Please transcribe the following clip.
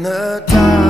the dark.